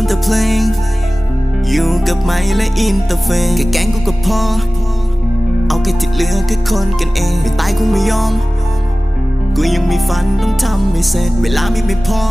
ทำแต่เพลง อยู่กับไม้และอินเตอร์เฟซแค่แก๊งกูก็พอ เอาแค่ที่เหลือแค่คนกันเองไม่ตายกูไม่ยอม กูยังมีฝันต้องทำไม่เสร็จ เวลามีไม่พอ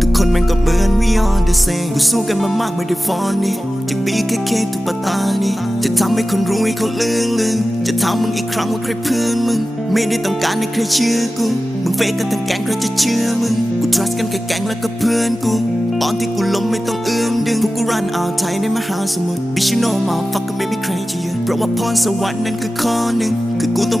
ทุกคนมันก็เหมือน we on the same กูสู้กันมามากไม่ได้ฟอนนี่จะบีแค่เคทุกปตานี่ จะทำให้คนรู้ให้เขาลืมลืมจะถามมึงอีกครั้งว่าใครเพื่อนมึง ไม่ได้ต้องการให้ใครเชื่อกู มึงเฟกกันทั้งแก๊งใครจะเชื่อมึง กู trust กันแค่แก๊งแล้วก็เพื่อนกู ตอนที่กูล้มไม่ต้องเอื้อมดึง พวกกูรันอ่าวไทยในมหาสมุทร Bitch you know my fucker baby crazy เพราะว่าพรสวรรค์นั้นคือข้อหนึ่ง คือกูต้อ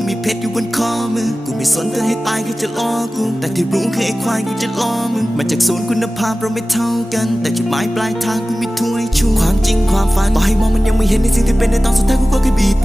งมีเพชรอยู่บนข้อมือ กูไม่สนเธอให้ตายก็จะล่อกู แต่ที่รู้คือไอ้ควายกูจะล่อมึง มาจากศูนย์คุณภาพเราไม่เท่ากัน แต่จุดหมายปลายทางกูมีถ้วยชู ความจริงความฝัน ต่อให้มองมันยังไม่เห็นในสิ่งที่เป็นในตอนสุดท้ายกูก็แค่บีบ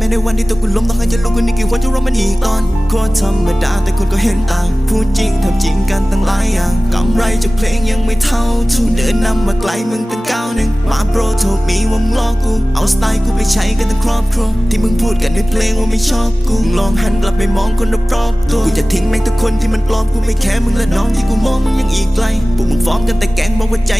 แม้ในวันที่ตัวกูล้มต้องให้จะลุกกูนี่กี่วันจะรอมันอีกตอนโคตรธรรมดาแต่คนก็เห็นต่างพูดจริงทำจริงกันตั้งหลายอย่างกำไรจากเพลงยังไม่เท่าทุนเดินนำมาไกลมึงตั้งก้าวหนึ่งมาโปรโทมี ว่ามึงลอกกู เอาสไตล์กูไปใช้กันทั้งครอบครัว ที่มึงพูดกันในเพลงว่าไม่ชอบกูมึงลองหันกลับไปมองคนรอบๆตัว กูจะทิ้งแม่งทุกคนที่มันปลอมกูไม่แคร์มึงและน้องที่กูมองมึงยังอีกไกล พวกมึงฟ้องกันแต่แกงบอกว่าใจ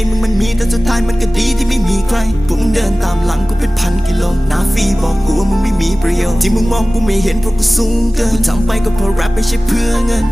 มึงมันมีแต่สุดท้ายมันก็ดีที่ไม่มีใคร พวกมึงเดินตามหลังกูเป็นพันกิโลนาฟีบอกกูว่ามึงไม่มีประโยชน์ที่มึงมองกูไม่เห็นเพราะกูสูงเกิน กูทำไปก็เพราะแรปไม่ใช่เพื่อเงิน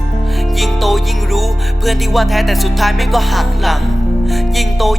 ยิ่งโตยิ่งรู้ เพื่อนที่ว่าแท้แต่สุดท้ายแม่งก็หักหลัง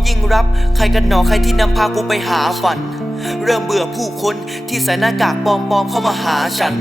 ยิ่งโตยิ่งรับ ใครกันหนอใครที่นำพากูไปหาฝัน เริ่มเบื่อผู้คนที่ใส่หน้ากากปลอมๆเข้ามาหาฉัน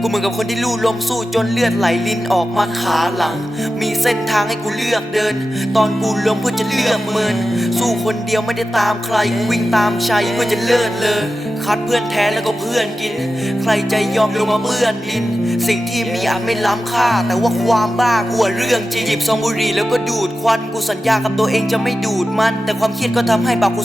กูเหมือนกับคนที่ลู่ลมสู้จนเลือดไหลลิ้นออกมาขาหลัง มีเส้นทางให้กูเลือกเดิน ตอนกูล้มเพื่อจะเลือกเมิน สู้คนเดียวไม่ได้ตามใครกูวิ่งตามชัยเพื่อจะเลิศเลยคัดเพื่อนแท้แล้วก็เพื่อนกิน ใครใจยอมลงมาเปื้อนดิน สิ่งที่มีอาจไม่ล้ำค่า แต่ว่าความบ้ากูอะเรื่องจริงหยิบซองบุหรี่แล้วก็ดูดควันกูสัญญากับตัวเองจะไม่ดูดมัน แต่ความเครียดก็ทำให้บาปกู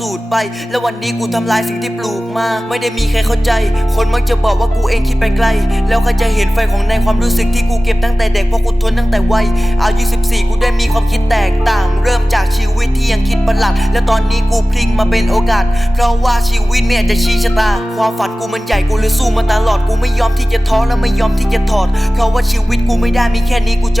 สูดไป แล้ววันนี้กูทำลายสิ่งที่ปลูกมา ไม่ได้มีใครเข้าใจ คนมักจะบอกว่ากูเองคิดไปไกลแล้วใครจะเห็นไฟของในความรู้สึกที่กูเก็บตั้งแต่เด็กเพราะกูทนตั้งแต่วัยอายุ14 กูได้มีความคิดแตกต่าง เริ่มจากชีวิตที่ยังคิดประหลาดและตอนนี้กูพลิกมาเป็นโอกาส เพราะว่าชีวิตเนี่ยจะชี้ชะตา ความฝันกูมันใหญ่กูเลยสู้มาตลอดกูไม่ยอมที่จะท้อและไม่ยอมที่จะถอด เพราะว่าชีวิตกูไม่ได้มีแค่นี้กูจ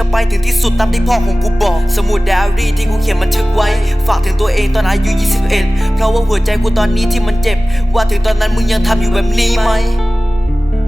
ะไปถึงที่สุดตามที่พ่อของกูบอก สมุดไดอารี่ที่กูเขียนบันทึกไว้ ฝากถึงตัวเองตอนอายุ 21 เพราะว่าหัวใจกูตอนนี้ที่มันเจ็บ ว่าถึงตอนนั้นมึงยังทำอยู่แบบนี้ไหม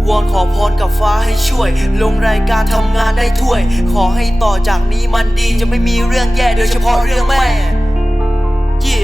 วอนขอพรกับฟ้าให้ช่วย ลงรายการทำงานได้ถ้วย ขอให้ต่อจากนี้มันดีจะไม่มีเรื่องแย่โดยเฉพาะเรื่องแม่เย่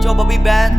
โจบอบบี้แบน